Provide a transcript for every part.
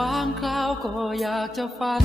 บางคราวก็อยากจะฝัน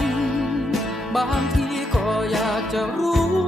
บางทีก็อยากจะรู้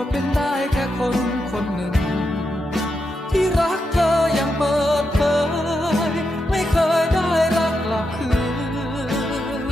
ก็เป็นได้แค่คนคนหนึ่ง ที่รักเธออย่างเปิดเผยไม่เคยได้รักกลับคืน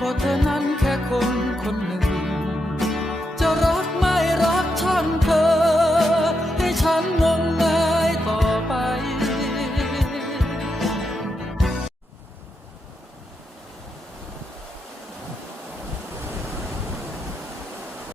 ก็เธอ